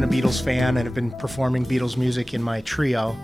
been a Beatles fan and have been performing Beatles music in my trio.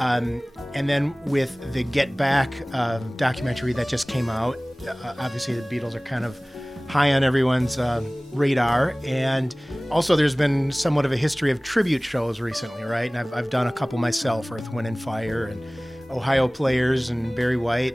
Um, and then with the Get Back uh, documentary that just came out, uh, obviously the Beatles are kind of high on everyone's uh, radar. And also, there's been somewhat of a history of tribute shows recently, right? And I've, I've done a couple myself Earth, Wind, and Fire, and Ohio Players, and Barry White.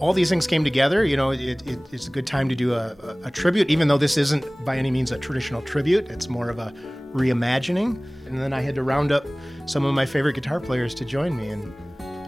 All these things came together. You know, it, it, it's a good time to do a, a, a tribute, even though this isn't by any means a traditional tribute. It's more of a reimagining. And then I had to round up some of my favorite guitar players to join me. And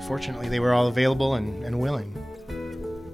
fortunately, they were all available and, and willing.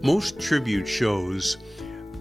Most tribute shows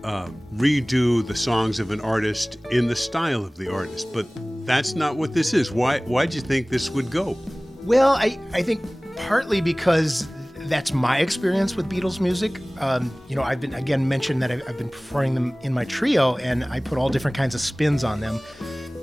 uh, redo the songs of an artist in the style of the artist, but that's not what this is. Why? Why did you think this would go? Well, I, I think partly because that's my experience with Beatles music. Um, you know, I've been again mentioned that I've, I've, been performing them in my trio, and I put all different kinds of spins on them.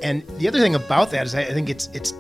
And the other thing about that is I, think it's it's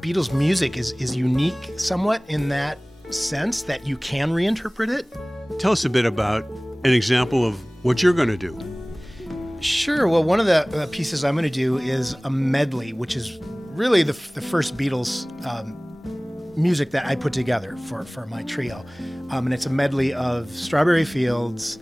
Beatles music is is unique somewhat in that sense that you can reinterpret it. Tell us a bit about an example of what you're going to do. Sure. Well, one of the uh, pieces I'm going to do is a medley, which is really the, the first Beatles um, music that I put together for, for my trio. Um, and it's a medley of Strawberry Fields,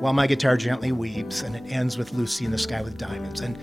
While My Guitar Gently Weeps, and it ends with Lucy in the Sky with Diamonds. And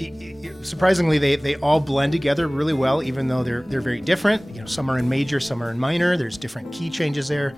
it, surprisingly, they, they all blend together really well, even though they're, they're very different. You know, some are in major, some are in minor. There's different key changes there.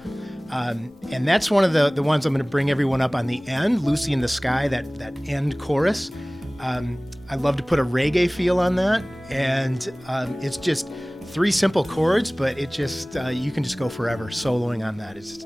Um, and that's one of the, the ones I'm going to bring everyone up on the end, Lucy in the Sky, that, that end chorus. Um, I love to put a reggae feel on that. And um, it's just three simple chords, but it just, uh, you can just go forever soloing on that. It's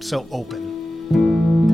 so open.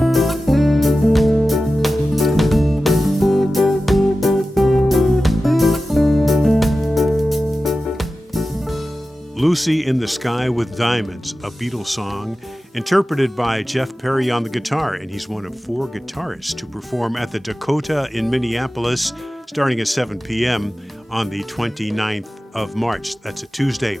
Lucy in the Sky with Diamonds, a Beatles song, interpreted by Jeff Perry on the guitar, and he's one of four guitarists to perform at the Dakota in Minneapolis starting at 7 p.m. on the 29th of March. That's a Tuesday.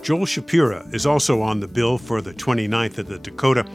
Joel Shapira is also on the bill for the 29th at the Dakota,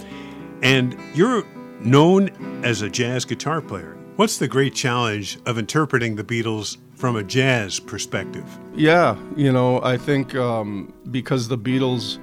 and you're known as a jazz guitar player. What's the great challenge of interpreting the Beatles from a jazz perspective? Yeah, you know, I think um, because the Beatles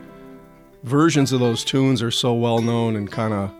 versions of those tunes are so well known and kind of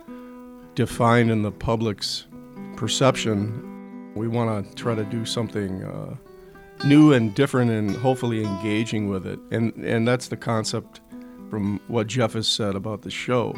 defined in the public's perception, we want to try to do something uh, new and different and hopefully engaging with it. And, and that's the concept from what Jeff has said about the show.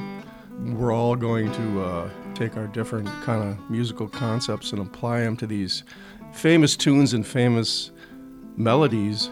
We're all going to uh, take our different kind of musical concepts and apply them to these famous tunes and famous melodies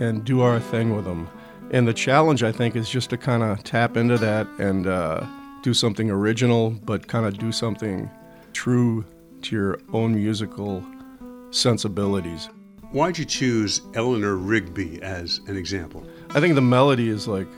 and do our thing with them. And the challenge, I think, is just to kind of tap into that and uh, do something original, but kind of do something true to your own musical sensibilities. Why'd you choose Eleanor Rigby as an example? I think the melody is like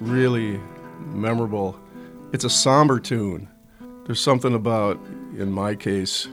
really memorable. It's a somber tune. There's something about, in my case,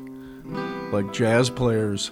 like jazz players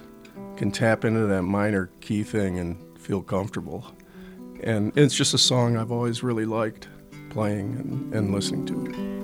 can tap into that minor key thing and feel comfortable. And it's just a song I've always really liked playing and, and listening to.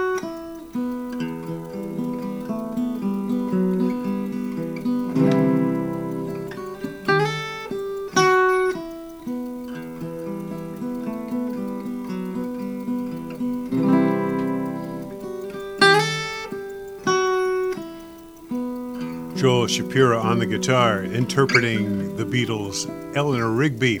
Joel Shapira on the guitar, interpreting the Beatles' Eleanor Rigby.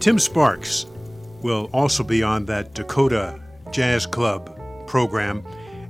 Tim Sparks will also be on that Dakota Jazz Club program.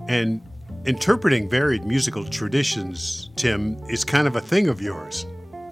And interpreting varied musical traditions, Tim, is kind of a thing of yours.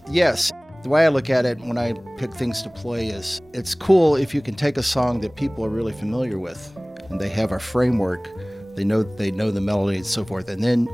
Yes. The way I look at it when I pick things to play is it's cool if you can take a song that people are really familiar with and they have a framework, they know they know the melody and so forth, and then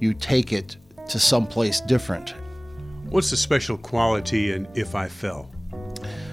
you take it to someplace different. What's the special quality in If I Fell?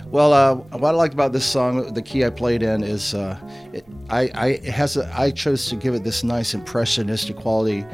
Well, uh, what I liked about this song, the key I played in is, uh, it, I, I it has a, I chose to give it this nice impressionistic quality,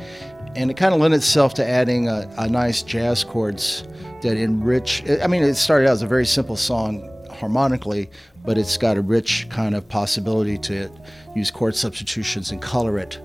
and it kind of lent itself to adding a, a nice jazz chords that enrich. I mean, it started out as a very simple song harmonically, but it's got a rich kind of possibility to use chord substitutions and color it.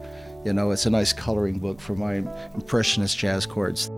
You know, it's a nice coloring book for my impressionist jazz chords.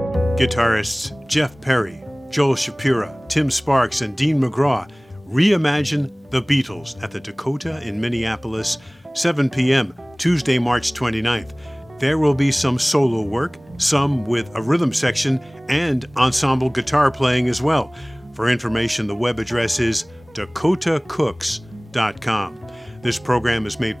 Guitarists Jeff Perry, Joel Shapira, Tim Sparks, and Dean Magraw reimagine the Beatles at the Dakota in Minneapolis, 7 p.m., Tuesday, March 29th. There will be some solo work, some with a rhythm section, and ensemble guitar playing as well. For information, the web address is dakotacooks.com. This program is made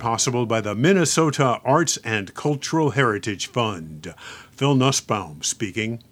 possible by the Minnesota Arts and Cultural Heritage Fund. Phil Nusbaum speaking.